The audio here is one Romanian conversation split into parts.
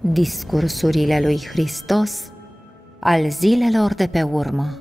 Discursurile lui Hristos al zilelor de pe urmă.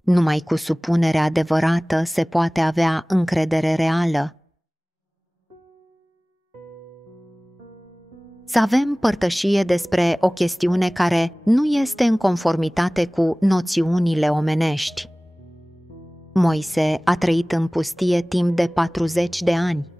Numai cu supunere adevărată se poate avea încredere reală. Să avem părtășie despre o chestiune care nu este în conformitate cu noțiunile omenești. Moise a trăit în pustie timp de 40 de ani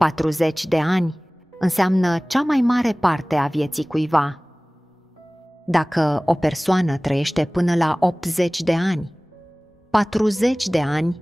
40 de ani înseamnă cea mai mare parte a vieții cuiva. Dacă o persoană trăiește până la 80 de ani, 40 de ani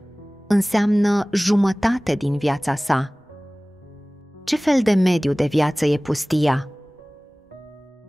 înseamnă jumătate din viața sa. Ce fel de mediu de viață e pustia?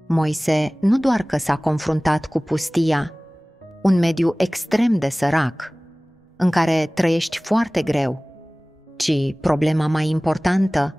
Moise nu doar că s-a confruntat cu pustia, un mediu extrem de sărac, în care trăiești foarte greu, ci problema mai importantă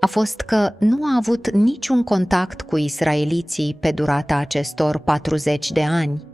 a fost că nu a avut niciun contact cu israeliții pe durata acestor 40 de ani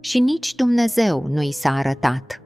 și nici Dumnezeu nu i s-a arătat.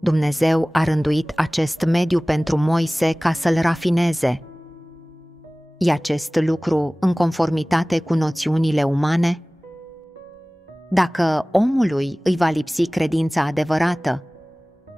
Dumnezeu a rânduit acest mediu pentru Moise ca să-l rafineze. E acest lucru în conformitate cu noțiunile umane? Dacă omului îi va lipsi credința adevărată,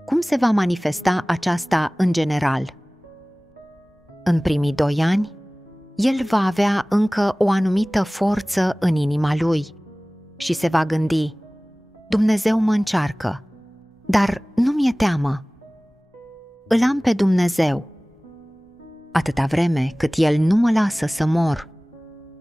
cum se va manifesta aceasta în general? În primii doi ani, el va avea încă o anumită forță în inima lui și se va gândi, Dumnezeu mă încearcă, dar nu mi-e teamă. Îl am pe Dumnezeu. Atâta vreme cât El nu mă lasă să mor,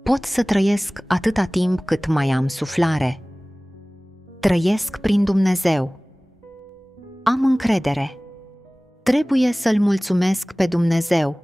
pot să trăiesc atâta timp cât mai am suflare. Trăiesc prin Dumnezeu am încredere. Trebuie să-L mulțumesc pe Dumnezeu.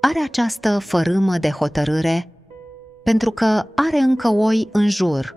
Are această fărâmă de hotărâre pentru că are încă oi în jur.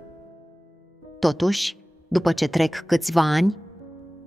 Totuși, după ce trec câțiva ani,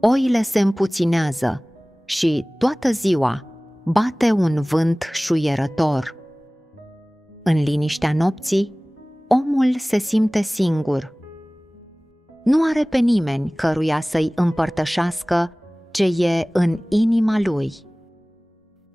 oile se împuținează și toată ziua bate un vânt șuierător. În liniștea nopții, omul se simte singur – nu are pe nimeni căruia să-i împărtășească ce e în inima lui.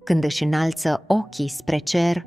Când își înalță ochii spre cer,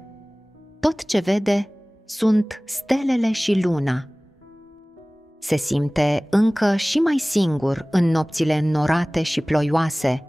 tot ce vede sunt stelele și luna. Se simte încă și mai singur în nopțile înnorate și ploioase,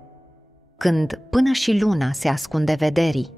când până și luna se ascunde vederii.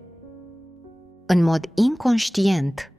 În mod inconștient,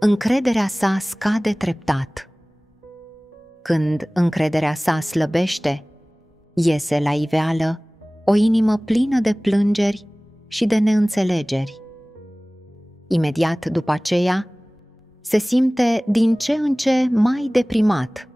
încrederea sa scade treptat – când încrederea sa slăbește, iese la iveală o inimă plină de plângeri și de neînțelegeri. Imediat după aceea, se simte din ce în ce mai deprimat,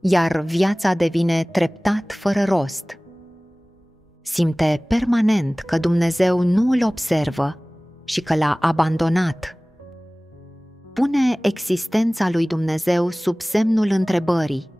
iar viața devine treptat fără rost. Simte permanent că Dumnezeu nu îl observă și că l-a abandonat pune existența lui Dumnezeu sub semnul întrebării,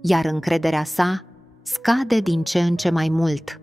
iar încrederea sa scade din ce în ce mai mult.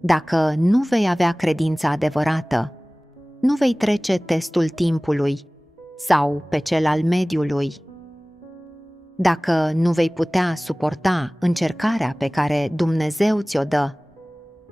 Dacă nu vei avea credința adevărată, nu vei trece testul timpului sau pe cel al mediului. Dacă nu vei putea suporta încercarea pe care Dumnezeu ți-o dă,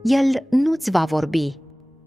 El nu-ți va vorbi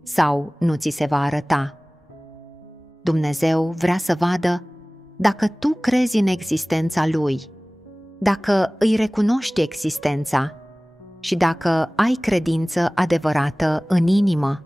sau nu ți se va arăta Dumnezeu vrea să vadă dacă tu crezi în existența Lui, dacă îi recunoști existența și dacă ai credință adevărată în inimă.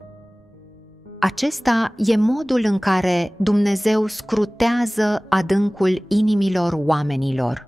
Acesta e modul în care Dumnezeu scrutează adâncul inimilor oamenilor.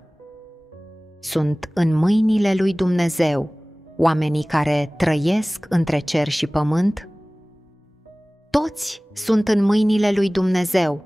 Sunt în mâinile lui Dumnezeu oamenii care trăiesc între cer și pământ toți sunt în mâinile lui Dumnezeu.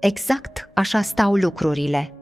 Exact așa stau lucrurile.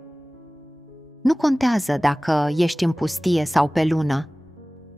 Nu contează dacă ești în pustie sau pe lună,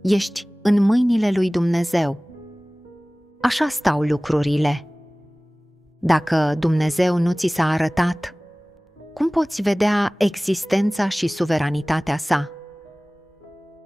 ești în mâinile lui Dumnezeu. Așa stau lucrurile. Dacă Dumnezeu nu ți s-a arătat, cum poți vedea existența și suveranitatea sa?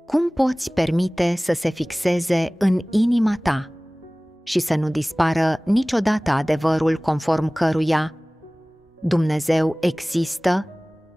Cum poți permite să se fixeze în inima ta? Și să nu dispară niciodată adevărul conform căruia Dumnezeu există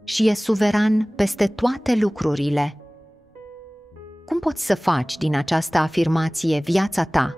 și e suveran peste toate lucrurile. cum poți să faci din această afirmație viața ta,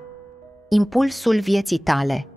impulsul vieții tale,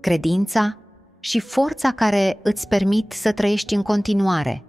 credința și forța care îți permit să trăiești în continuare?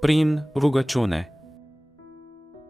Prin rugăciune.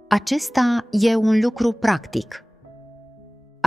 Acesta e un lucru practic.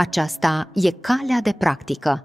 Aceasta e calea de practică.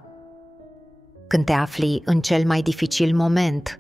Când te afli în cel mai dificil moment,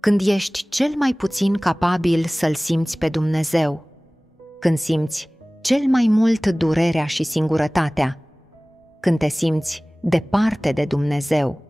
când ești cel mai puțin capabil să-L simți pe Dumnezeu, când simți cel mai mult durerea și singurătatea, când te simți departe de Dumnezeu.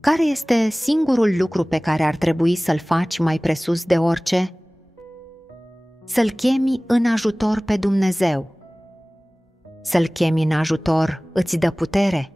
Care este singurul lucru pe care ar trebui să-l faci mai presus de orice? Să-l chemi în ajutor pe Dumnezeu. Să-l chemi în ajutor îți dă putere.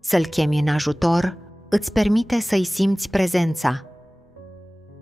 Să-l chemi în ajutor îți permite să-i simți prezența.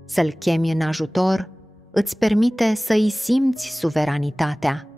Să-l chemi în ajutor îți permite să-i simți suveranitatea.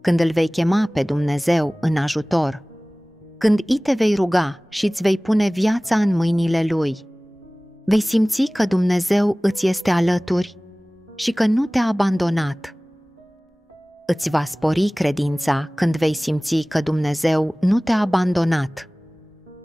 Când îl vei chema pe Dumnezeu în ajutor, când i te vei ruga și îți vei pune viața în mâinile Lui, vei simți că Dumnezeu îți este alături și că nu te-a abandonat. Îți va spori credința când vei simți că Dumnezeu nu te-a abandonat,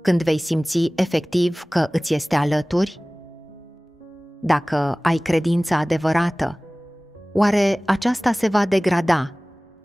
când vei simți efectiv că îți este alături dacă ai credința adevărată, oare aceasta se va degrada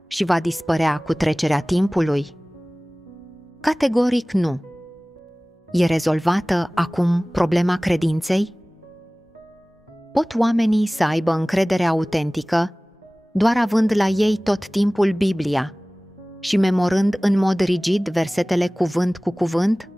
și va dispărea cu trecerea timpului? Categoric nu. E rezolvată acum problema credinței? Pot oamenii să aibă încredere autentică doar având la ei tot timpul Biblia și memorând în mod rigid versetele cuvânt cu cuvânt?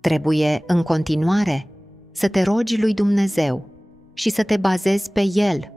Trebuie în continuare să te rogi lui Dumnezeu și să te bazezi pe El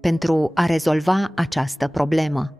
pentru a rezolva această problemă.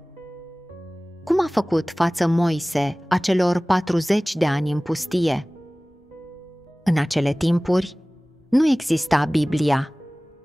Cum a făcut față Moise acelor 40 de ani în pustie? În acele timpuri nu exista Biblia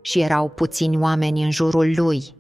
și erau puțini oameni în jurul lui.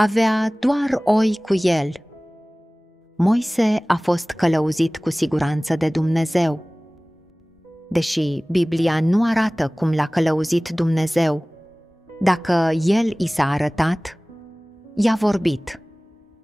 Avea doar oi cu el. Moise a fost călăuzit cu siguranță de Dumnezeu deși Biblia nu arată cum l-a călăuzit Dumnezeu. Dacă El i s-a arătat, i-a vorbit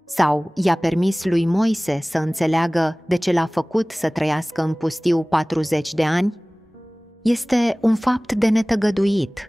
sau i-a permis lui Moise să înțeleagă de ce l-a făcut să trăiască în pustiu 40 de ani, este un fapt de netăgăduit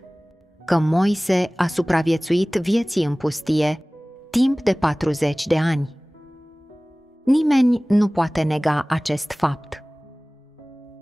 că Moise a supraviețuit vieții în pustie timp de 40 de ani. Nimeni nu poate nega acest fapt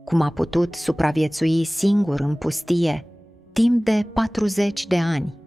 cum a putut supraviețui singur în pustie timp de 40 de ani,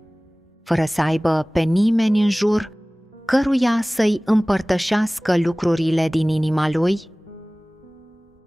fără să aibă pe nimeni în jur căruia să-i împărtășească lucrurile din inima lui?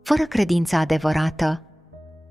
Fără credința adevărată,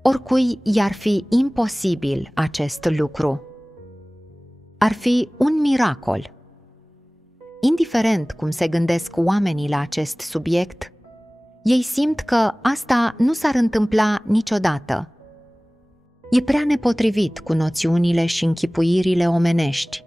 oricui i-ar fi imposibil acest lucru. Ar fi un miracol. Indiferent cum se gândesc oamenii la acest subiect, ei simt că asta nu s-ar întâmpla niciodată. E prea nepotrivit cu noțiunile și închipuirile omenești.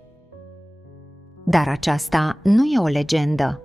Dar aceasta nu e o legendă,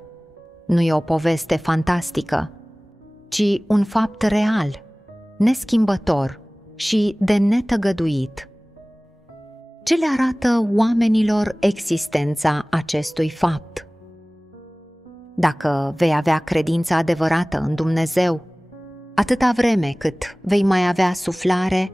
nu e o poveste fantastică, ci un fapt real, neschimbător și de netăgăduit. Ce le arată oamenilor existența acestui fapt? dacă vei avea credința adevărată în Dumnezeu, atâta vreme cât vei mai avea suflare,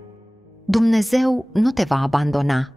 Dumnezeu nu te va abandona.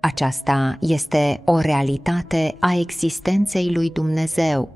Aceasta este o realitate a existenței lui Dumnezeu.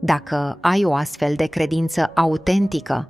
Dacă ai o astfel de credință autentică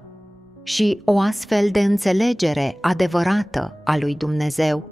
și o astfel de înțelegere adevărată a lui Dumnezeu,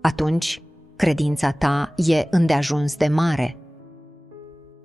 atunci credința ta e îndeajuns de mare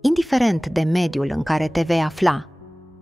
indiferent de mediul în care te vei afla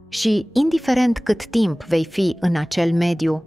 și indiferent cât timp vei fi în acel mediu,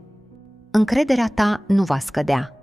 încrederea ta nu va scădea.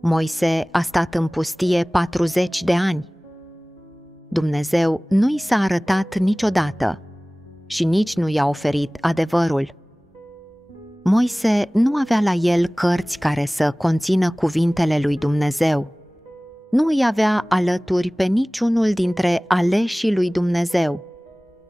Moise a stat în pustie 40 de ani. Dumnezeu nu i s-a arătat niciodată și nici nu i-a oferit adevărul. Moise nu avea la el cărți care să conțină cuvintele lui Dumnezeu nu îi avea alături pe niciunul dintre aleșii lui Dumnezeu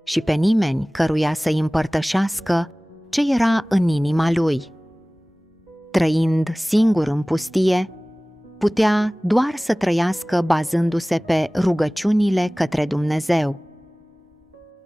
și pe nimeni căruia să-i împărtășească ce era în inima lui. trăind singur în pustie, putea doar să trăiască bazându-se pe rugăciunile către Dumnezeu.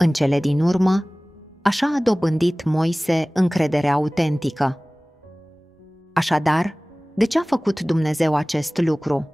În cele din urmă, așa a dobândit Moise încrederea autentică. Așadar, de ce a făcut Dumnezeu acest lucru?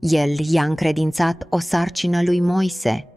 El i-a încredințat o sarcină lui Moise.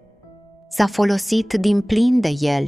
S-a folosit din plin de el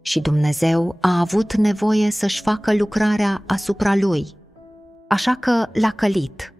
și Dumnezeu a avut nevoie să-și facă lucrarea asupra lui, așa că l-a călit.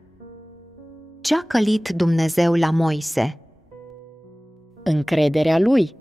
Ce a călit Dumnezeu la Moise? Încrederea lui.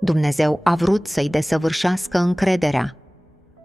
Dumnezeu a vrut să-i desăvârșească încrederea,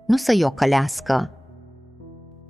nu să-i o călească.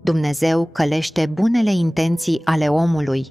Dumnezeu călește bunele intenții ale omului,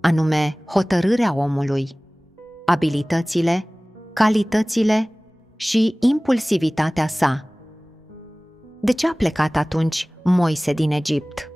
anume hotărârea omului, abilitățile, calitățile și impulsivitatea sa. De ce a plecat atunci Moise din Egipt?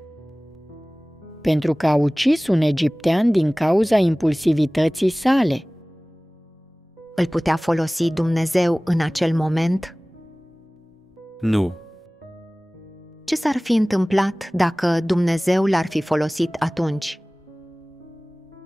Pentru că a ucis un egiptean din cauza impulsivității sale. Îl putea folosi Dumnezeu în acel moment? Nu. Ce s-ar fi întâmplat dacă Dumnezeu l-ar fi folosit atunci?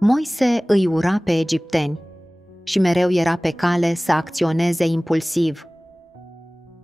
Moise îi ura pe egipteni și mereu era pe cale să acționeze impulsiv.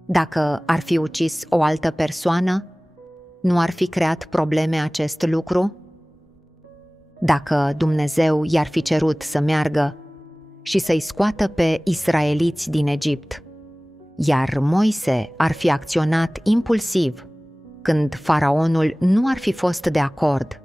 Dacă ar fi ucis o altă persoană, nu ar fi creat probleme acest lucru? Dacă Dumnezeu i-ar fi cerut să meargă și să-i scoată pe israeliți din Egipt, iar Moise ar fi acționat impulsiv când faraonul nu ar fi fost de acord,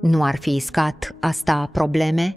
nu ar fi iscat asta probleme?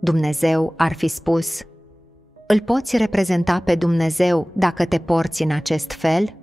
Dumnezeu ar fi spus, îl poți reprezenta pe Dumnezeu dacă te porți în acest fel?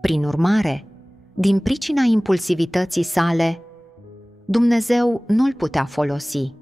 Prin urmare, din pricina impulsivității sale, Dumnezeu nu-l putea folosi.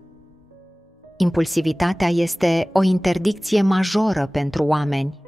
Impulsivitatea este o interdicție majoră pentru oameni.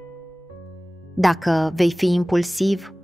Dacă vei fi impulsiv,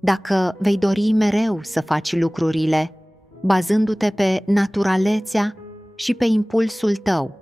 dacă vei dori mereu să faci lucrurile, bazându-te pe naturalețea și pe impulsul tău.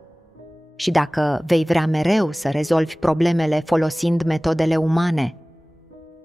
Și dacă vei vrea mereu să rezolvi problemele folosind metodele umane,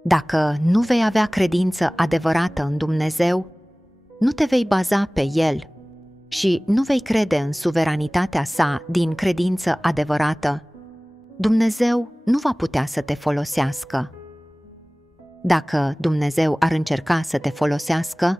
dacă nu vei avea credință adevărată în Dumnezeu, nu te vei baza pe El și nu vei crede în suveranitatea sa din credință adevărată, Dumnezeu nu va putea să te folosească. Dacă Dumnezeu ar încerca să te folosească,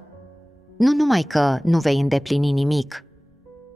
nu numai că nu vei îndeplini nimic,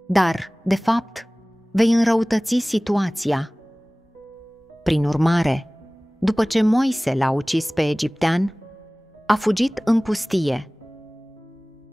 dar, de fapt, vei înrăutăți situația. Prin urmare, după ce Moise l-a ucis pe egiptean, a fugit în pustie.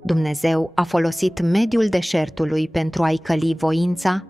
Dumnezeu a folosit mediul deșertului pentru a-i căli voința,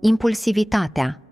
impulsivitatea,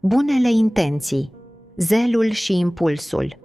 bunele intenții, zelul și impulsul,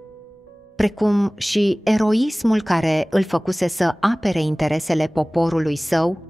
precum și eroismul care îl făcuse să apere interesele poporului său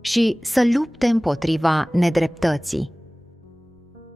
și să lupte împotriva nedreptății.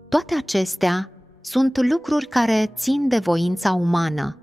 Toate acestea sunt lucruri care țin de voința umană,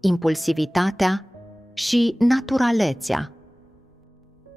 impulsivitatea și naturalețea.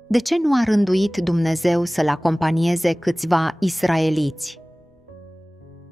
De ce nu a rânduit Dumnezeu să-l acompanieze câțiva israeliți?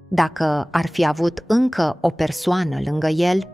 Dacă ar fi avut încă o persoană lângă el,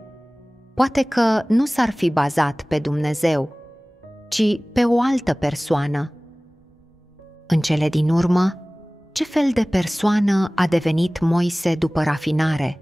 poate că nu s-ar fi bazat pe Dumnezeu, ci pe o altă persoană. În cele din urmă, ce fel de persoană a devenit Moise după rafinare,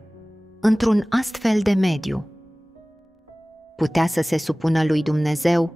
într-un astfel de mediu? Putea să se supună lui Dumnezeu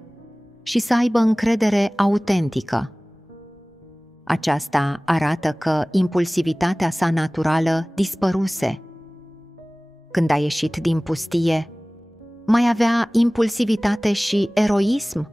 și să aibă încredere autentică. Aceasta arată că impulsivitatea sa naturală dispăruse. Când a ieșit din pustie, mai avea impulsivitate și eroism?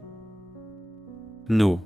Nu.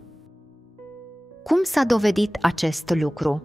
Cum s-a dovedit acest lucru?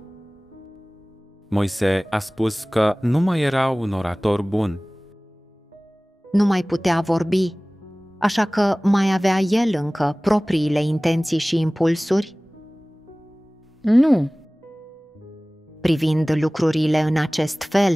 Moise a spus că nu mai era un orator bun. Nu mai putea vorbi, așa că mai avea el încă propriile intenții și impulsuri? Nu. Privind lucrurile în acest fel,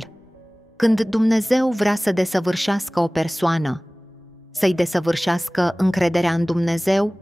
când Dumnezeu vrea să desăvârșească o persoană, să-i desăvârșească încrederea în Dumnezeu,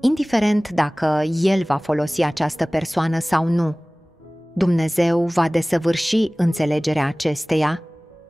indiferent dacă El va folosi această persoană sau nu, Dumnezeu va desăvârși înțelegerea acesteia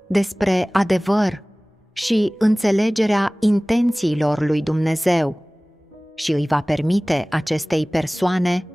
despre adevăr și înțelegerea intențiilor lui Dumnezeu. Și îi va permite acestei persoane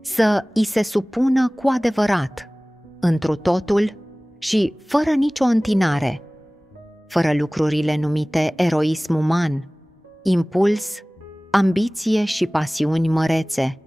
să îi se supună cu adevărat, întru totul și fără nicio întinare, fără lucrurile numite eroism uman, impuls, ambiție și pasiuni mărețe,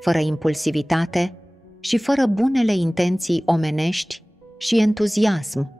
fără impulsivitate și fără bunele intenții omenești și entuziasm,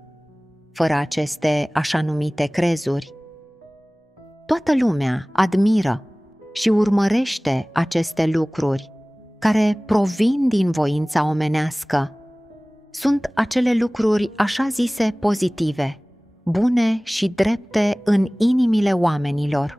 fără aceste așa numite crezuri. Toată lumea admiră și urmărește aceste lucruri care provin din voința omenească. Sunt acele lucruri așa zise pozitive, bune și drepte în inimile oamenilor.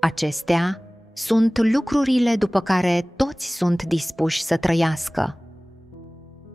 Acestea sunt lucrurile după care toți sunt dispuși să trăiască.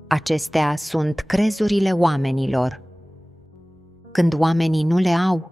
Acestea sunt crezurile oamenilor. Când oamenii nu le au,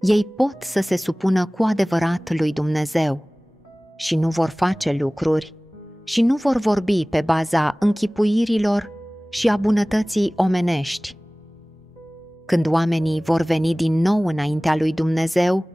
ei pot să se supună cu adevărat lui Dumnezeu și nu vor face lucruri și nu vor vorbi pe baza închipuirilor și a bunătății omenești. Când oamenii vor veni din nou înaintea lui Dumnezeu,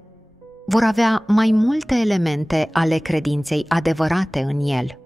vor avea mai multe elemente ale credinței adevărate în el.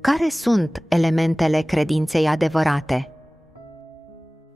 Care sunt elementele credinței adevărate?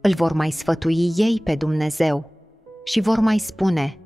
Îl vor mai sfătui ei pe Dumnezeu și vor mai spune: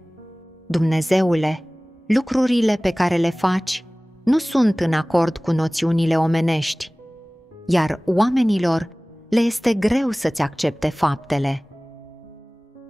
Dumnezeule, lucrurile pe care le faci nu sunt în acord cu noțiunile omenești, iar oamenilor le este greu să-ți accepte faptele.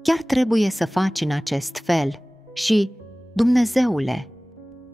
Chiar trebuie să faci în acest fel și, Dumnezeule,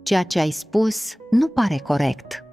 ceea ce ai spus nu pare corect.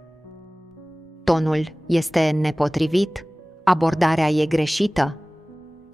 Tonul este nepotrivit, abordarea e greșită,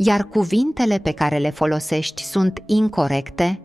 iar cuvintele pe care le folosești sunt incorrecte,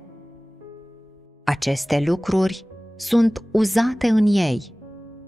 aceste lucruri sunt uzate în ei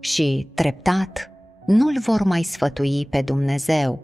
și, treptat, nu-l vor mai sfătui pe Dumnezeu.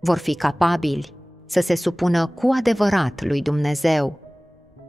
Vor fi capabili să se supună cu adevărat lui Dumnezeu,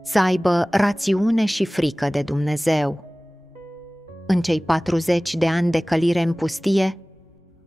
să aibă rațiune și frică de Dumnezeu. În cei 40 de ani de călire în pustie,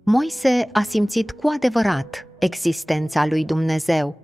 Moise a simțit cu adevărat existența lui Dumnezeu.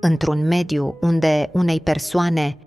Într-un mediu unde unei persoane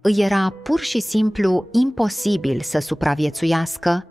îi era pur și simplu imposibil să supraviețuiască,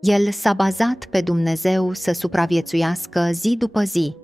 el s-a bazat pe Dumnezeu să supraviețuiască zi după zi,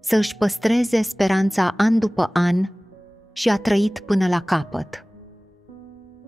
să își păstreze speranța an după an și a trăit până la capăt.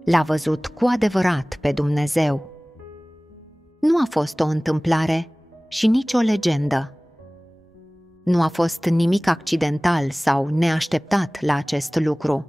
L-a văzut cu adevărat pe Dumnezeu. Nu a fost o întâmplare și nici o legendă. Nu a fost nimic accidental sau neașteptat la acest lucru.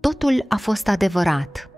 Totul a fost adevărat.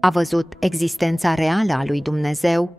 A văzut existența reală a lui Dumnezeu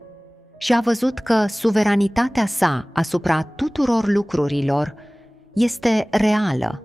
și a văzut că suveranitatea sa asupra tuturor lucrurilor este reală.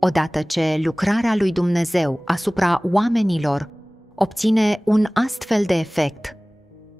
Odată ce lucrarea lui Dumnezeu asupra oamenilor obține un astfel de efect,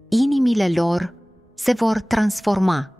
inimile lor se vor transforma.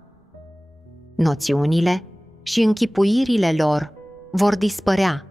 Noțiunile și închipuirile lor vor dispărea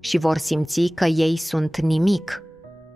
și vor simți că ei sunt nimic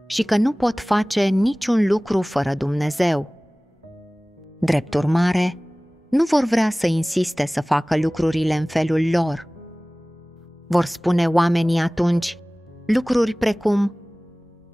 și că nu pot face niciun lucru fără Dumnezeu. Drept urmare, nu vor vrea să insiste să facă lucrurile în felul lor. Vor spune oamenii atunci lucruri precum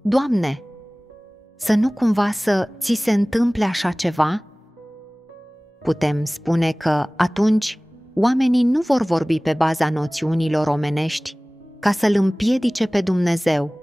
Doamne, să nu cumva să ți se întâmple așa ceva? Putem spune că atunci oamenii nu vor vorbi pe baza noțiunilor omenești ca să-L împiedice pe Dumnezeu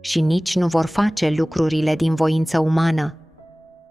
și nici nu vor face lucrurile din voință umană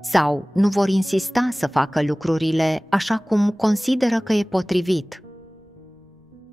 sau nu vor insista să facă lucrurile așa cum consideră că e potrivit.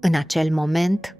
În acel moment,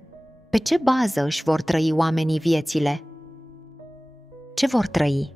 pe ce bază își vor trăi oamenii viețile? Ce vor trăi?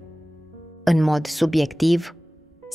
În mod subiectiv,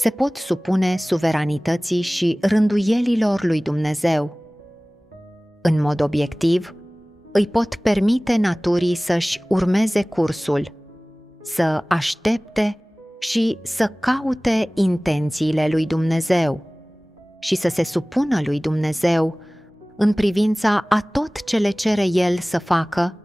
se pot supune suveranității și rânduielilor lui Dumnezeu. În mod obiectiv, îi pot permite naturii să-și urmeze cursul, să aștepte și să caute intențiile lui Dumnezeu și să se supună lui Dumnezeu în privința a tot ce le cere El să facă,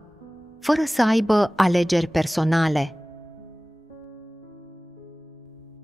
fără să aibă alegeri personale.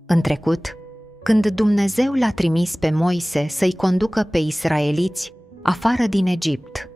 În trecut, când Dumnezeu l-a trimis pe Moise să-i conducă pe israeliți afară din Egipt.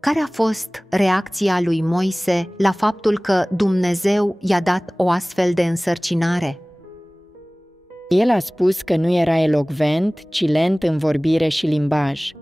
Care a fost reacția lui Moise la faptul că Dumnezeu i-a dat o astfel de însărcinare? El a spus că nu era elocvent, ci lent în vorbire și limbaj.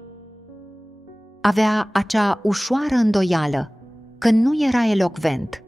Avea acea ușoară îndoială că nu era elocvent,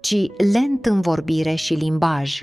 ci lent în vorbire și limbaj.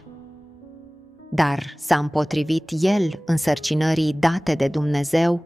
Dar s-a împotrivit el însărcinării date de Dumnezeu.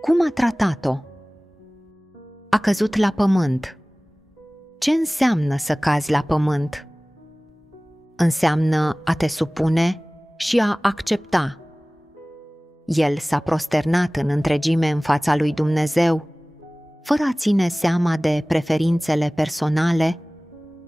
Cum a tratat-o? A căzut la pământ. Ce înseamnă să cazi la pământ? Înseamnă a te supune și a accepta. El s-a prosternat în întregime în fața lui Dumnezeu, fără a ține seama de preferințele personale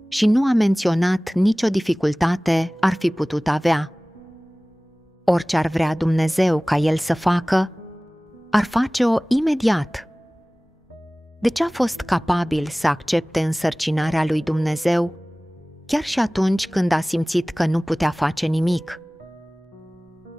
și nu a menționat nicio dificultate ar fi putut avea. Orice ar vrea Dumnezeu ca el să facă, ar face-o imediat. De ce a fost capabil să accepte însărcinarea lui Dumnezeu, chiar și atunci când a simțit că nu putea face nimic?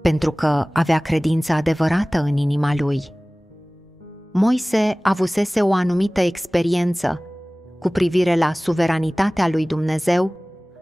Pentru că avea credință adevărată în inima lui. Moise avusese o anumită experiență cu privire la suveranitatea lui Dumnezeu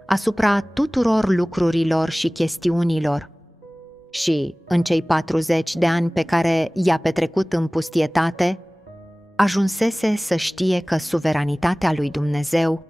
asupra tuturor lucrurilor și chestiunilor. Și, în cei 40 de ani pe care i-a petrecut în pustietate, ajunsese să știe că suveranitatea lui Dumnezeu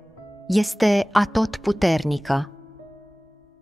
este atotputernică.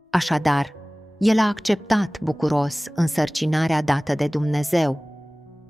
Așadar, el a acceptat bucuros însărcinarea dată de Dumnezeu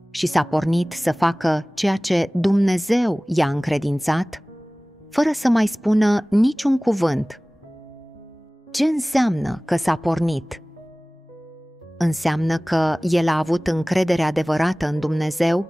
și s-a pornit să facă ceea ce Dumnezeu i-a încredințat fără să mai spună niciun cuvânt. Ce înseamnă că s-a pornit? Înseamnă că el a avut încredere adevărată în Dumnezeu,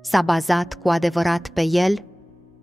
s-a bazat cu adevărat pe el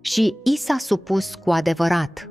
și i s-a supus cu adevărat.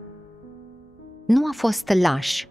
Nu a fost laș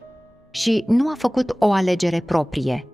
și nu a făcut o alegere proprie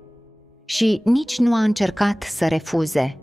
și nici nu a încercat să refuze.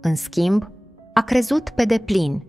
În schimb, a crezut pe deplin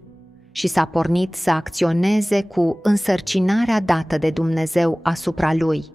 și s-a pornit să acționeze cu însărcinarea dată de Dumnezeu asupra lui,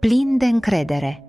plin de încredere.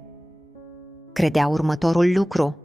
Credea următorul lucru.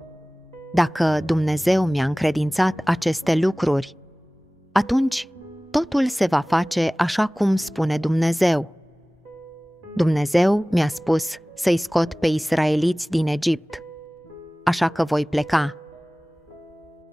Dacă Dumnezeu mi-a încredințat aceste lucruri, atunci totul se va face așa cum spune Dumnezeu. Dumnezeu mi-a spus să-i scot pe israeliți din Egipt, așa că voi pleca.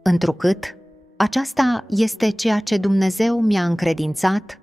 Întrucât aceasta este ceea ce Dumnezeu mi-a încredințat,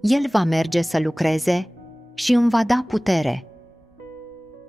El va merge să lucreze și îmi va da putere.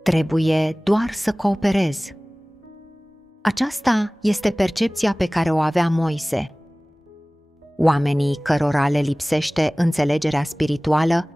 Trebuie doar să cooperez. Aceasta este percepția pe care o avea Moise. Oamenii cărora le lipsește înțelegerea spirituală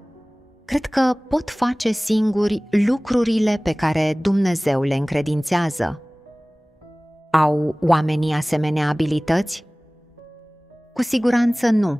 cred că pot face singuri lucrurile pe care Dumnezeu le încredințează. Au oamenii asemenea abilități? Cu siguranță nu.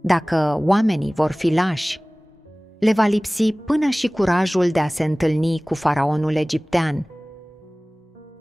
Dacă oamenii vor fi lași, le va lipsi până și curajul de a se întâlni cu faraonul egiptean.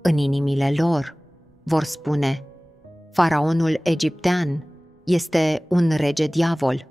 În inimile lor vor spune, faraonul egiptean este un rege diavol.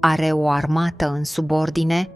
Are o armată în subordine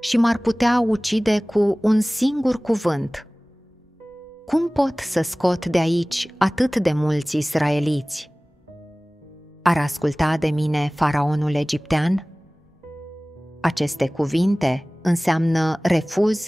și m-ar putea ucide cu un singur cuvânt – cum pot să scot de aici atât de mulți israeliți? Ar asculta de mine faraonul egiptean? Aceste cuvinte înseamnă refuz,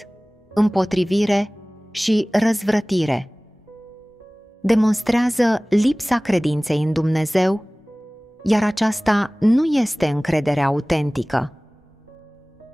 împotrivire și răzvrătire. Demonstrează lipsa credinței în Dumnezeu, iar aceasta nu este încredere autentică.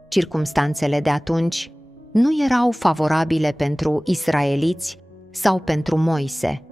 Circumstanțele de atunci nu erau favorabile pentru israeliți sau pentru Moise.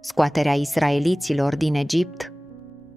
Scoaterea israeliților din Egipt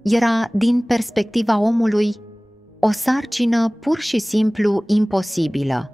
era, din perspectiva omului, o sarcină pur și simplu imposibilă,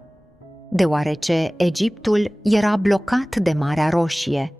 deoarece Egiptul era blocat de Marea Roșie,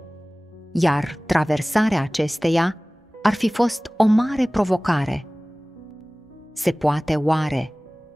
iar traversarea acesteia ar fi fost o mare provocare. Se poate oare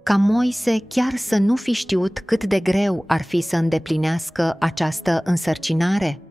ca Moise chiar să nu fi știut cât de greu ar fi să îndeplinească această însărcinare?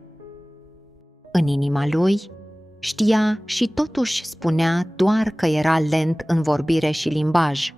În inima lui știa și totuși spunea doar că era lent în vorbire și limbaj,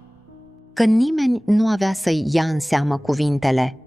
că nimeni nu avea să-i ia în seamă cuvintele.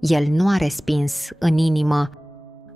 El nu a respins în inimă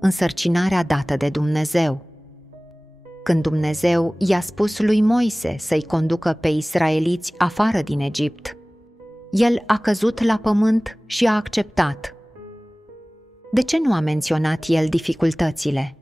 însărcinarea dată de Dumnezeu. Când Dumnezeu i-a spus lui Moise să-i conducă pe israeliți afară din Egipt, el a căzut la pământ și a acceptat. De ce nu a menționat el dificultățile?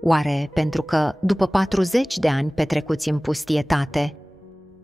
Oare pentru că, după 40 de ani petrecuți în pustietate,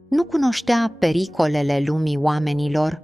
nu cunoștea pericolele lumii oamenilor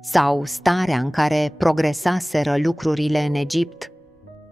sau starea în care progresaseră lucrurile în Egipt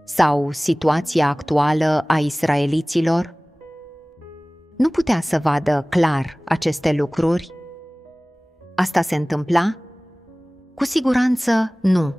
sau situația actuală a israeliților? Nu putea să vadă clar aceste lucruri? Asta se întâmpla? Cu siguranță nu.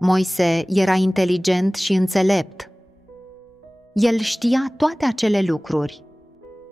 Moise era inteligent și înțelept. El știa toate acele lucruri,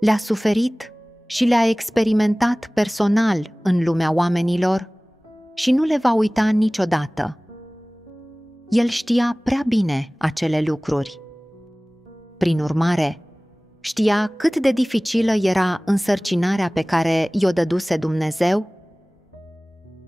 le-a suferit și le-a experimentat personal în lumea oamenilor și nu le va uita niciodată. El știa prea bine acele lucruri. Prin urmare, știa cât de dificilă era însărcinarea pe care i-o dăduse Dumnezeu?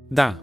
Da.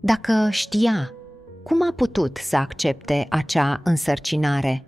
Dacă știa, cum a putut să accepte acea însărcinare?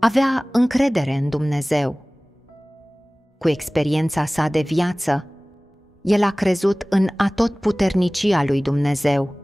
Avea încredere în Dumnezeu. Cu experiența sa de viață, el a crezut în atotputernicia lui Dumnezeu,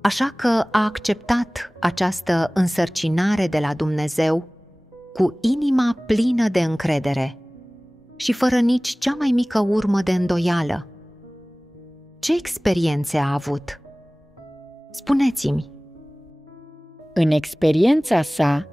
așa că a acceptat această însărcinare de la Dumnezeu cu inima plină de încredere și fără nici cea mai mică urmă de îndoială. Ce experiențe a avut? Spuneți-mi. În experiența sa,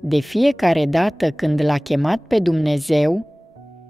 de fiecare dată când l-a chemat pe Dumnezeu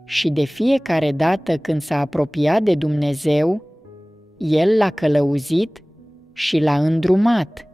și de fiecare dată când s-a apropiat de Dumnezeu, el l-a călăuzit și l-a îndrumat.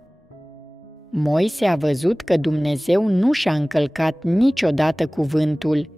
Moise a văzut că Dumnezeu nu și-a încălcat niciodată cuvântul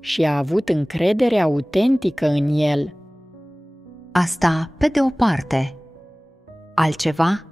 și a avut încredere autentică în el. Asta pe de o parte. Altceva?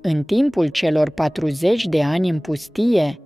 În timpul celor 40 de ani în pustie,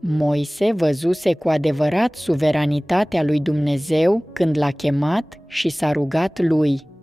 Moise văzuse cu adevărat suveranitatea lui Dumnezeu când l-a chemat și s-a rugat lui.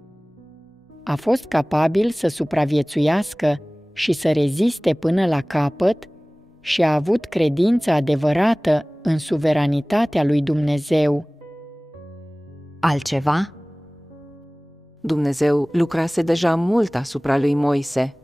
A fost capabil să supraviețuiască și să reziste până la capăt și a avut credință adevărată în suveranitatea lui Dumnezeu. Altceva? Dumnezeu lucrase deja mult asupra lui Moise.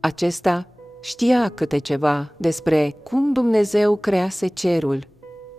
Acesta știa câte ceva despre cum Dumnezeu crease cerul,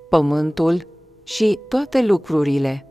pământul și toate lucrurile,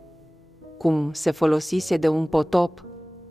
cum se folosise de un potop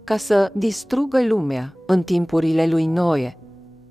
ca să distrugă lumea în timpurile lui Noe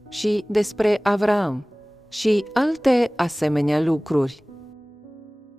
și despre Avram și alte asemenea lucruri.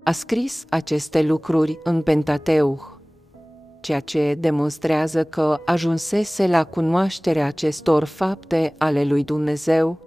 A scris aceste lucruri în Pentateuch, ceea ce demonstrează că ajunsese la cunoașterea acestor fapte ale lui Dumnezeu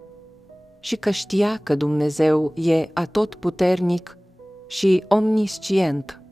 și că știa că Dumnezeu e atotputernic și omniscient.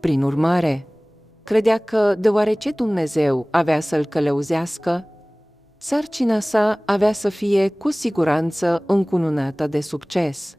Prin urmare, credea că, deoarece Dumnezeu avea să-l călăuzească, sarcina sa avea să fie cu siguranță încununată de succes.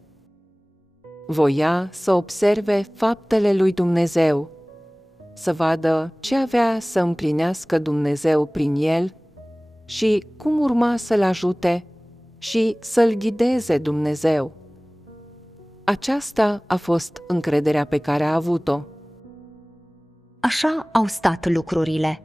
Voia să observe faptele lui Dumnezeu, să vadă ce avea să împlinească Dumnezeu prin el și cum urma să-l ajute și să-l ghideze Dumnezeu. Aceasta a fost încrederea pe care a avut-o. Așa au stat lucrurile.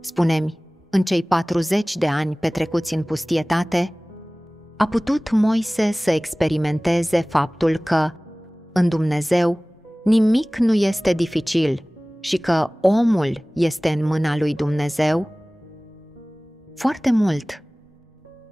Spunem, în cei 40 de ani petrecuți în pustietate, a putut Moise să experimenteze faptul că, în Dumnezeu, nimic nu este dificil și că omul este în mâna lui Dumnezeu? Foarte mult.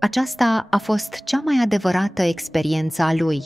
Aceasta a fost cea mai adevărată experiență a lui.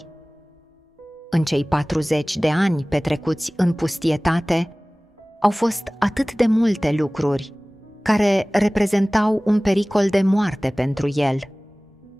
În cei 40 de ani petrecuți în pustietate, au fost atât de multe lucruri care reprezentau un pericol de moarte pentru el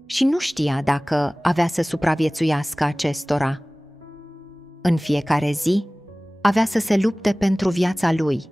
și nu știa dacă avea să supraviețuiască acestora. În fiecare zi avea să se lupte pentru viața lui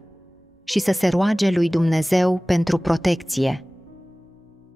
și să se roage lui Dumnezeu pentru protecție.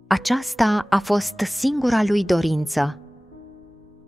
Aceasta a fost singura lui dorință.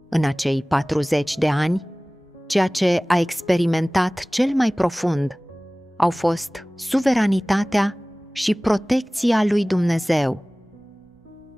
În acei 40 de ani, ceea ce a experimentat cel mai profund au fost suveranitatea și protecția lui Dumnezeu.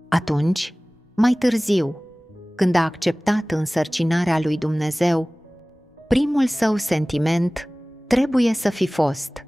Atunci, mai târziu, când a acceptat însărcinarea lui Dumnezeu, primul său sentiment trebuie să fi fost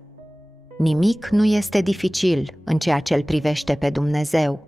Nimic nu este dificil în ceea ce îl privește pe Dumnezeu.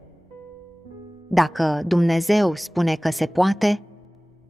Dacă Dumnezeu spune că se poate,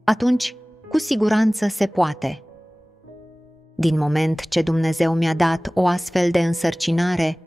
atunci cu siguranță se poate. Din moment ce Dumnezeu mi-a dat o astfel de însărcinare,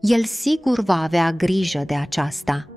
El sigur va avea grijă de aceasta.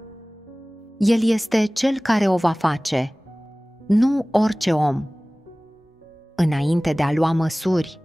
El este cel care o va face, nu orice om. Înainte de a lua măsuri,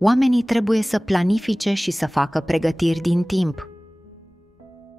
oamenii trebuie să planifice și să facă pregătiri din timp.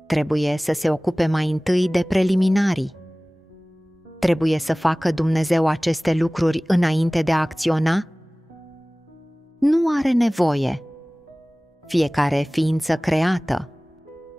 Trebuie să se ocupe mai întâi de preliminarii. Trebuie să facă Dumnezeu aceste lucruri înainte de a acționa? Nu are nevoie. Fiecare ființă creată,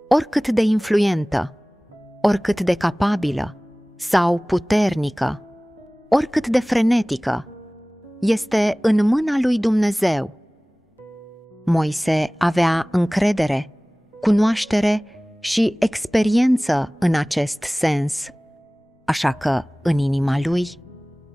oricât de influentă, oricât de capabilă sau puternică, oricât de frenetică, este în mâna lui Dumnezeu Moise avea încredere, cunoaștere și experiență în acest sens, așa că în inima lui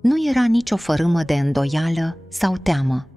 nu era nicio fărâmă de îndoială sau teamă.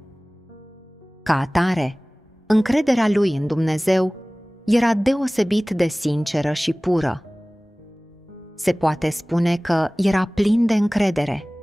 Ca atare, încrederea lui în Dumnezeu era deosebit de sinceră și pură. Se poate spune că era plin de încredere –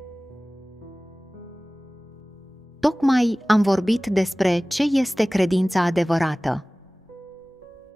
Tocmai am vorbit despre ce este credința adevărată.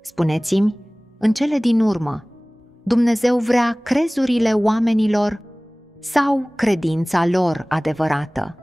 Spuneți-mi, în cele din urmă, Dumnezeu vrea crezurile oamenilor sau credința lor adevărată?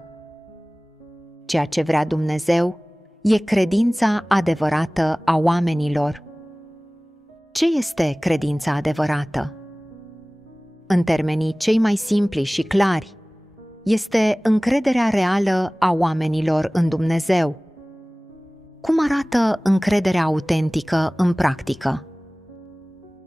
Ceea ce vrea Dumnezeu e credința adevărată a oamenilor. Ce este credința adevărată? În termenii cei mai simpli și clari, este încrederea reală a oamenilor în Dumnezeu. Cum arată încrederea autentică în practică?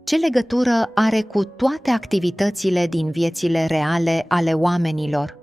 Ce legătură are cu toate activitățile din viețile reale ale oamenilor?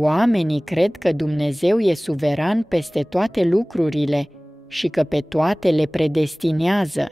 Oamenii cred că Dumnezeu e suveran peste toate lucrurile și că pe toate le predestinează.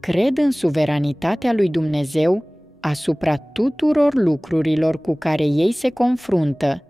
Cred în suveranitatea lui Dumnezeu asupra tuturor lucrurilor cu care ei se confruntă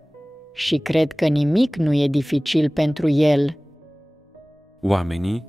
și cred că nimic nu e dificil pentru el. Oamenii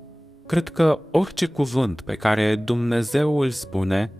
cred că orice cuvânt pe care Dumnezeu îl spune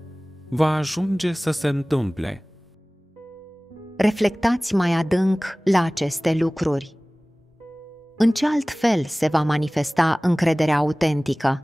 va ajunge să se întâmple. Reflectați mai adânc la aceste lucruri. În ce alt fel se va manifesta încrederea autentică?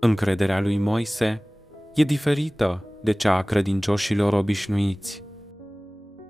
Încrederea lui Moise e diferită de cea a credincioșilor obișnuiți.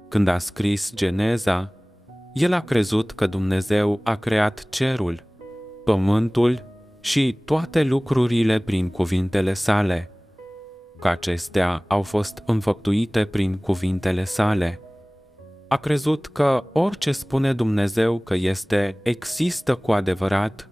Când a scris Geneza, el a crezut că Dumnezeu a creat cerul, pământul și toate lucrurile prin cuvintele sale, că acestea au fost înfăptuite prin cuvintele sale. A crezut că orice spune Dumnezeu că este, există cu adevărat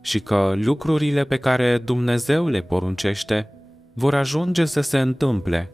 și că lucrurile pe care Dumnezeu le poruncește vor ajunge să se întâmple.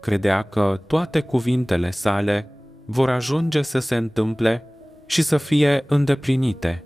Credea că toate cuvintele sale vor ajunge să se întâmple și să fie îndeplinite.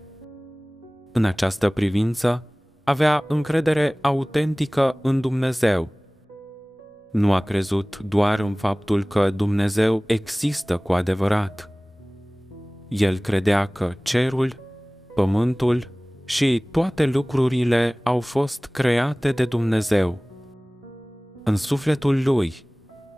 În această privință, avea încredere autentică în Dumnezeu. Nu a crezut doar în faptul că Dumnezeu există cu adevărat. El credea că cerul, pământul și toate lucrurile au fost create de Dumnezeu în sufletul lui,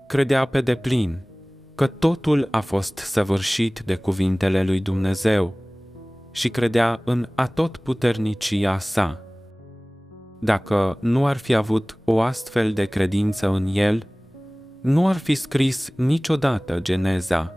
credea pe deplin că totul a fost săvârșit de cuvintele lui Dumnezeu și credea în atotputernicia sa. Dacă nu ar fi avut o astfel de credință în el, nu ar fi scris niciodată Geneza.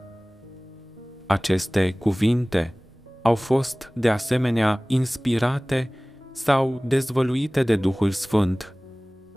Aceste cuvinte au fost de asemenea inspirate sau dezvăluite de Duhul Sfânt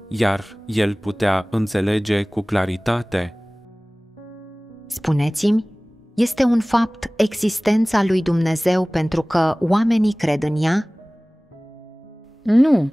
iar el putea înțelege cu claritate. Spuneți-mi, este un fapt existența lui Dumnezeu pentru că oamenii cred în ea? Nu.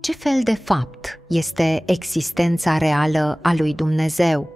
Ce fel de fapt este existența reală a lui Dumnezeu?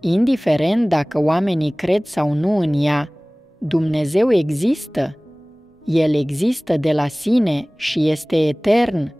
Indiferent dacă oamenii cred sau nu în ea, Dumnezeu există. El există de la sine și este etern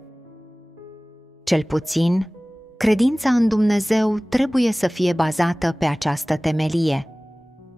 Cel puțin, credința în Dumnezeu trebuie să fie bazată pe această temelie.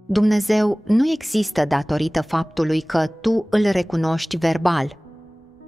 Dumnezeu nu există datorită faptului că tu îl recunoști verbal,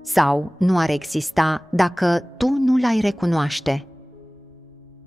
sau nu ar exista dacă tu nu l-ai recunoaște.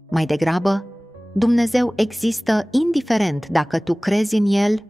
Mai degrabă, Dumnezeu există indiferent dacă tu crezi în El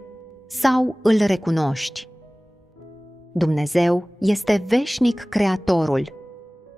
sau îl recunoști. Dumnezeu este veșnic creatorul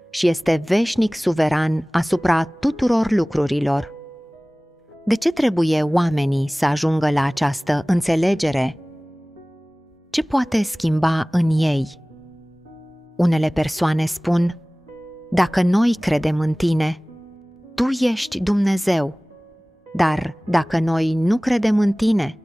și este veșnic suveran asupra tuturor lucrurilor. De ce trebuie oamenii să ajungă la această înțelegere? Ce poate schimba în ei? Unele persoane spun, dacă noi credem în tine, tu ești Dumnezeu, dar dacă noi nu credem în tine,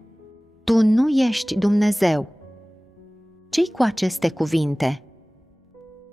tu nu ești Dumnezeu. Ce-i cu aceste cuvinte?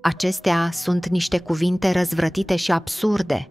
Acestea sunt niște cuvinte răzvrătite și absurde.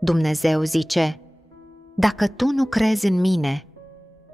Dumnezeu zice, dacă tu nu crezi în mine,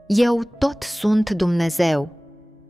eu tot sunt Dumnezeu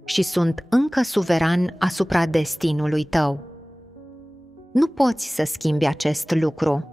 și sunt încă suveran asupra destinului tău. Nu poți să schimbi acest lucru.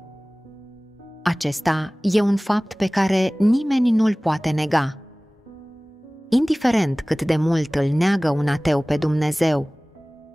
Acesta e un fapt pe care nimeni nu-l poate nega. Indiferent cât de mult îl neagă un ateu pe Dumnezeu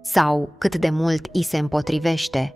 sau cât de mult îi se împotrivește,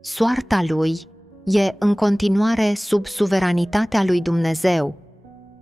soarta lui e în continuare sub suveranitatea lui Dumnezeu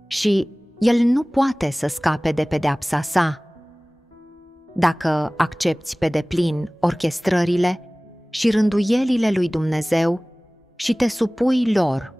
și el nu poate să scape de pedeapsa sa. Dacă accepti pe deplin orchestrările și rânduielile lui Dumnezeu și te supui lor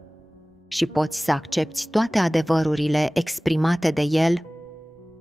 și poți să accepti toate adevărurile exprimate de El,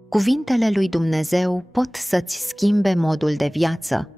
cuvintele lui Dumnezeu pot să-ți schimbe modul de viață,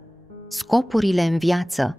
scopurile în viață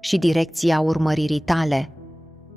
și direcția urmăririi tale.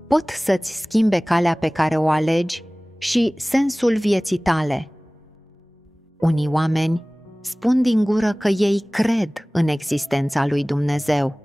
Pot să-ți schimbe calea pe care o alegi și sensul vieții tale. Unii oameni spun din gură că ei cred în existența lui Dumnezeu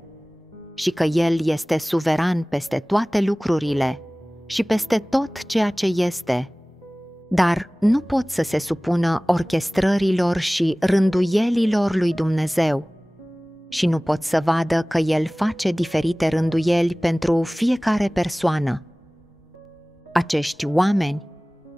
și că El este suveran peste toate lucrurile și peste tot ceea ce este, dar nu pot să se supună orchestrărilor și rânduielilor lui Dumnezeu și nu pot să vadă că El face diferite rânduieli pentru fiecare persoană. Acești oameni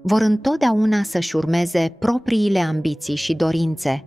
vor întotdeauna să-și urmeze propriile ambiții și dorințe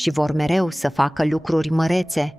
și vor mereu să facă lucruri mărețe,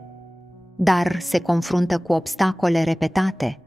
dar se confruntă cu obstacole repetate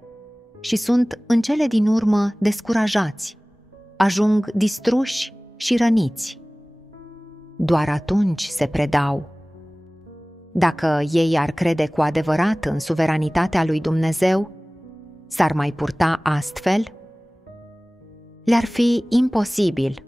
și sunt în cele din urmă descurajați, ajung distruși și răniți. Doar atunci se predau. Dacă ei ar crede cu adevărat în suveranitatea lui Dumnezeu, s-ar mai purta astfel? Le-ar fi imposibil.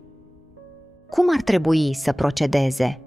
Cum ar trebui să procedeze?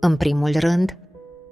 În primul rând,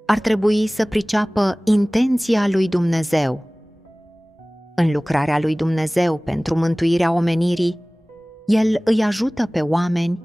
ar trebui să priceapă intenția lui Dumnezeu. În lucrarea lui Dumnezeu pentru mântuirea omenirii, El îi ajută pe oameni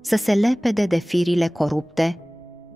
să se lepede de firile corupte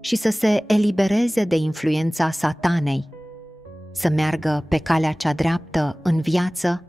și să se elibereze de influența satanei, să meargă pe calea cea dreaptă în viață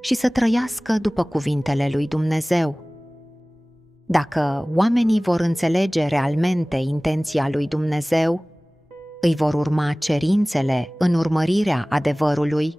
și să trăiască după cuvintele lui Dumnezeu. Dacă oamenii vor înțelege realmente intenția lui Dumnezeu, îi vor urma cerințele în urmărirea adevărului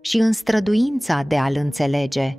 și în străduința de a-l înțelege,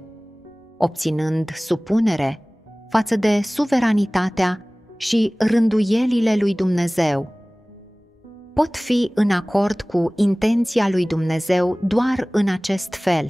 obținând supunere față de suveranitatea și rânduielile lui Dumnezeu. Pot fi în acord cu intenția lui Dumnezeu doar în acest fel.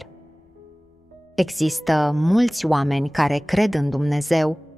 Există mulți oameni care cred în Dumnezeu,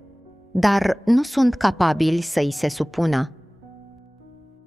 dar nu sunt capabili să îi se supună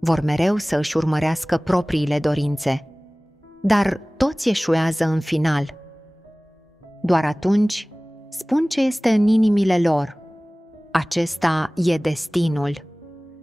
vor mereu să își urmărească propriile dorințe, dar toți eșuează în final. Doar atunci spun ce este în inimile lor. Acesta e destinul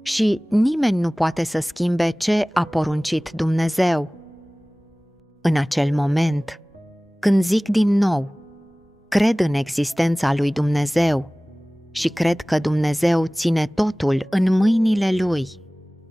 și nimeni nu poate să schimbe ce a poruncit Dumnezeu. În acel moment, când zic din nou, cred în existența lui Dumnezeu și cred că Dumnezeu ține totul în mâinile lui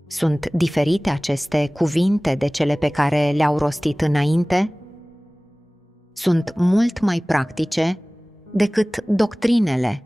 sunt diferite aceste cuvinte de cele pe care le-au rostit înainte? Sunt mult mai practice decât doctrinele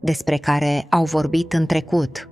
despre care au vorbit în trecut.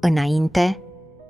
Înainte,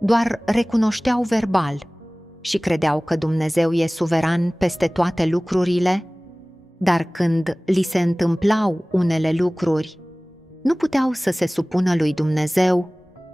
doar recunoșteau verbal și credeau că Dumnezeu e suveran peste toate lucrurile, dar când li se întâmplau unele lucruri, nu puteau să se supună lui Dumnezeu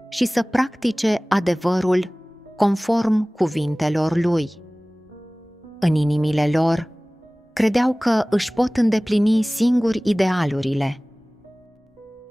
și să practice adevărul conform cuvintelor lui. În inimile lor, credeau că își pot îndeplini singuri idealurile.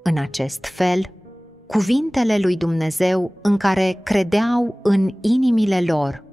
În acest fel, cuvintele lui Dumnezeu în care credeau în inimile lor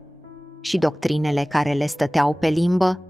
și doctrinele care le stăteau pe limbă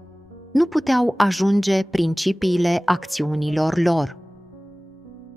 nu puteau ajunge principiile acțiunilor lor.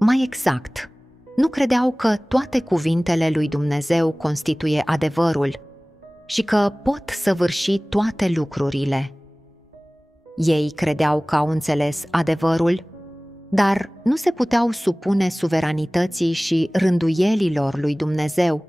Mai exact, nu credeau că toate cuvintele lui Dumnezeu constituie adevărul și că pot săvârși toate lucrurile. Ei credeau că au înțeles adevărul, dar nu se puteau supune suveranității și rânduielilor lui Dumnezeu,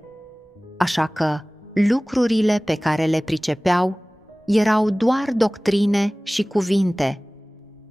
așa că lucrurile pe care le pricepeau erau doar doctrine și cuvinte,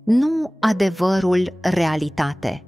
nu adevărul realitate.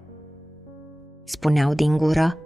Spuneau din gură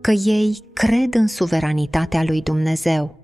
că ei cred în suveranitatea lui Dumnezeu,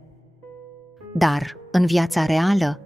dar în viața reală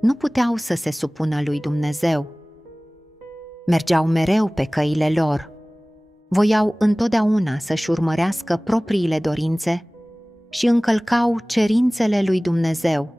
nu puteau să se supună lui Dumnezeu. Mergeau mereu pe căile lor, voiau întotdeauna să-și urmărească propriile dorințe și încălcau cerințele lui Dumnezeu.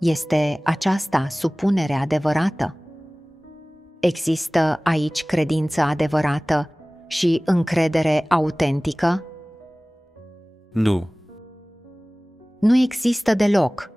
Este aceasta supunere adevărată? Există aici credință adevărată și încredere autentică? Nu. Nu există deloc,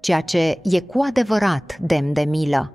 ceea ce e cu adevărat demn de milă.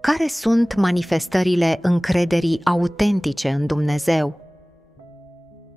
Care sunt manifestările încrederii autentice în Dumnezeu?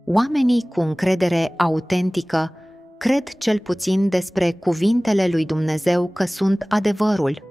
Oamenii cu încredere autentică cred cel puțin despre cuvintele lui Dumnezeu că sunt adevărul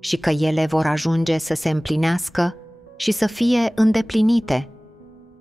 și că ele vor ajunge să se împlinească și să fie îndeplinite.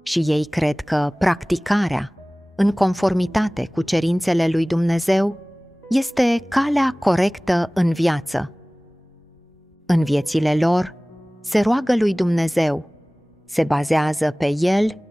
Și ei cred că practicarea, în conformitate cu cerințele lui Dumnezeu, este calea corectă în viață. În viețile lor se roagă lui Dumnezeu, se bazează pe El,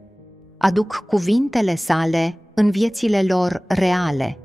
aduc cuvintele sale în viețile lor reale,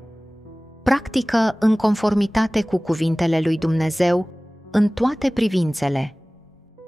practică în conformitate cu cuvintele lui Dumnezeu în toate privințele.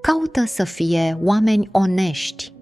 Caută să fie oameni onești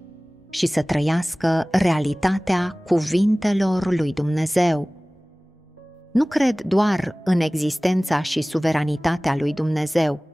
și să trăiască realitatea cuvintelor lui Dumnezeu. Nu cred doar în existența și suveranitatea lui Dumnezeu,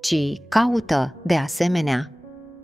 ci caută, de asemenea,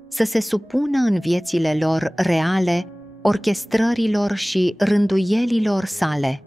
să se supună în viețile lor reale orchestrărilor și rânduielilor sale.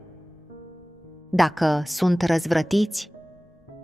Dacă sunt răzvrătiți,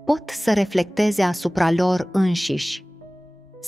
pot să reflecteze asupra lor înșiși,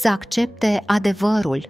să accepte adevărul,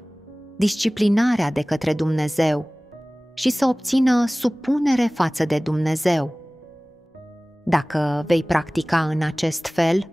disciplinarea de către Dumnezeu și să obțină supunere față de Dumnezeu. Dacă vei practica în acest fel,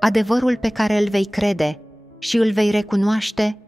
adevărul pe care îl vei crede și îl vei recunoaște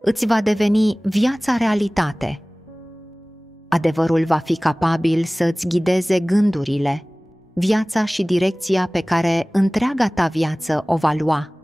îți va deveni viața realitate. Adevărul va fi capabil să îți ghideze gândurile, viața și direcția pe care întreaga ta viață o va lua.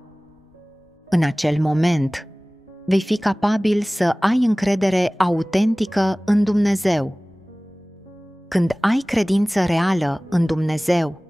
În acel moment, vei fi capabil să ai încredere autentică în Dumnezeu. Când ai credință reală în Dumnezeu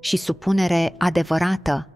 și supunere adevărată,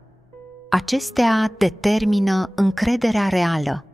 acestea determină încrederea reală.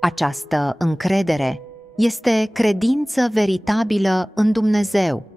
Această încredere este credință veritabilă în Dumnezeu.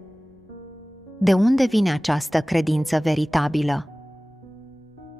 De unde vine această credință veritabilă?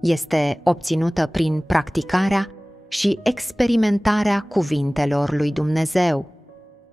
Este obținută prin practicarea și experimentarea cuvintelor lui Dumnezeu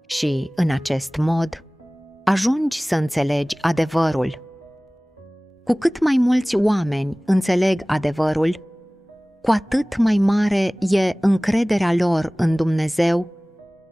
și, în acest mod, ajungi să înțelegi adevărul. Cu cât mai mulți oameni înțeleg adevărul, cu atât mai mare e încrederea lor în Dumnezeu,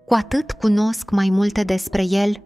cu atât cunosc mai multe despre El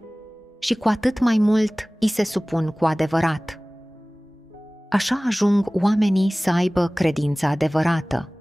și cu atât mai mult îi se supun cu adevărat. Așa ajung oamenii să aibă credința adevărată.